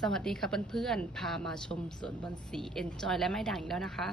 สวัสดีค่ะเพื่อนๆ พามาชมสวนบอลสี Enjoy และไม้ด่างอีกแล้วนะคะ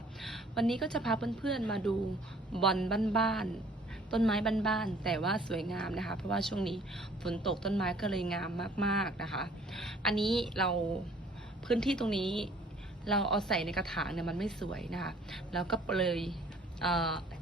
วันนี้ก็จะพาเพื่อนๆมาดูบอลบ้านๆ ต้นไม้บ้านๆ แต่ว่าสวยงามนะคะ เพราะว่าช่วงนี้ฝนตกต้นไม้ก็เลยงามมากๆนะคะ อันนี้เราพื้นที่ตรงนี้เราเอาใส่ในกระถางเนี่ยมันไม่สวยนะคะ แล้วก็เลย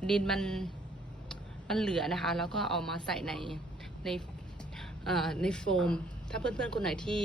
เดินมันมันเหลือนะคะ แล้วก็เอามาใส่ในในในโฟม ถ้าเพื่อนๆคนไหนที่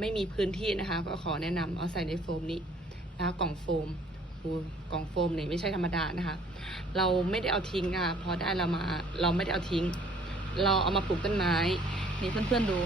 ไม่มีพื้นที่นะคะ ก็ขอแนะนำเอาใส่ในโฟมนี้นะคะกล่องโฟมโอ้กล่องโฟมเนี่ยไม่ใช่ธรรมดานะคะ เราไม่ได้เอาทิ้งค่ะพอได้เรามาเราไม่ได้เอาทิ้ง เราเอามาปลูกต้นไม้ นี่เพื่อนๆดู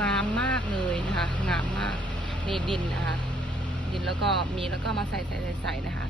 งามมากเลยนะคะ งามมากนี่ดินนะคะ ดินแล้วก็มีแล้วก็มาใส่ใส่ใส่ใส่นะคะ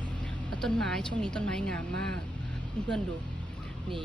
แล้วต้นไม้ช่วงนี้ต้นไม้งามมาก เพื่อนๆดู นี่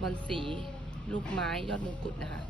บอนสี ลูกไม้ยอดมงกุฎนะคะ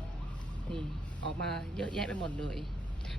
นี่ ออกมาเยอะแยะไปหมดเลย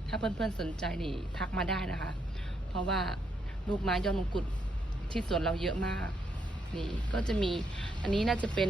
ถ้าเพื่อนๆสนใจนี่ทักมาได้นะคะ เพราะว่าลูกไม้ยอดมงกุฎที่สวนเราเยอะมาก นี่ก็จะมีอันนี้น่าจะเป็น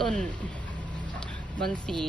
ต้นบอนสี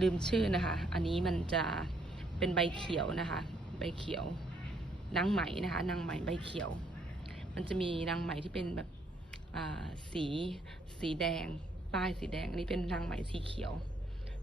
ลืมชื่อนะคะ อันนี้มันจะเป็นใบเขียวนะคะ ใบเขียวนางไหมนะคะนางไหมใบเขียว มันจะมีนางไหมที่เป็นแบบสีสีแดง ป้ายสีแดง อันนี้เป็นนางไหมสีเขียว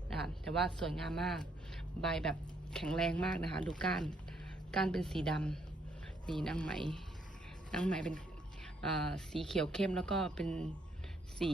นะคะแต่ว่าสวยงามมาก ใบแบบแข็งแรงมากนะคะ ดูก้าน ก้านเป็นสีดำนี่นางไหมนางไหมเป็นสีเขียวเข้มแล้วก็เป็นสี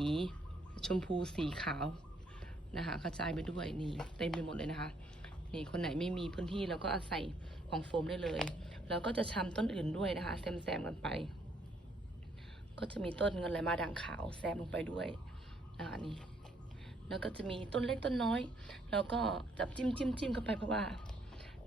ชมพูสีขาวนะคะกระจายไปด้วยนี่เต็มไปหมดเลยนะคะนี่คนไหนไม่มีพื้นที่เราก็อาศัยของโฟมได้เลย แล้วก็จะชำต้นอื่นด้วยนะคะแซมๆกันไป ก็จะมีต้นเงินไหลมาด่างขาวแซมลงไปด้วย อ่านี่ แล้วก็จะมีต้นเล็กต้นน้อย แล้วก็จับจิ้มจิ้มจิ้มเข้าไปเพราะว่า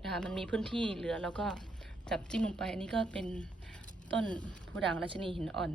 นะคะมันมีพื้นที่เหลือแล้วก็จับจิ้มลงไปอันนี้ก็เป็นต้นผู้ด่างราชนีหินอ่อน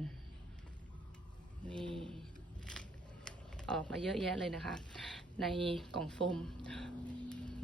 นี่ออกมาเยอะแยะเลยนะคะ ในกล่องโฟม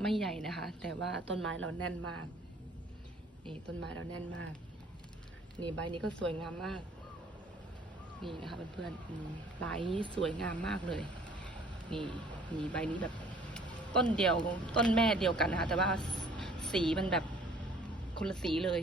ไม่ใหญ่นะคะ แต่ว่าต้นไม้เราแน่นมาก นี่ต้นไม้เราแน่นมาก นี่ใบนี้ก็สวยงามมาก นี่นะคะเพื่อนๆอืมใบสวยงามมากเลย นี่นี่ใบนี้แบบต้นเดียวต้นแม่เดียวกันนะคะ แต่ว่าสีมันแบบคนละสีเลย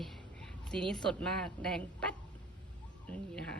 สีนี้สดมากแดงแป๊ดนี่นะคะ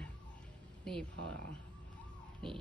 นี่พอ นี่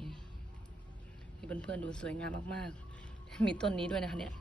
นี่เพื่อนๆดูสวยงามมากๆ มีต้นนี้ด้วยนะคะ เนี่ย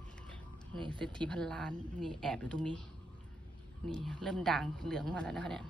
นี่สิทธิพันล้านนี่แอบอยู่ตรงนี้ นี่เริ่มด่างเหลืองมาแล้วนะคะ เนี่ย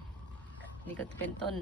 นี่ก็จะเป็นต้น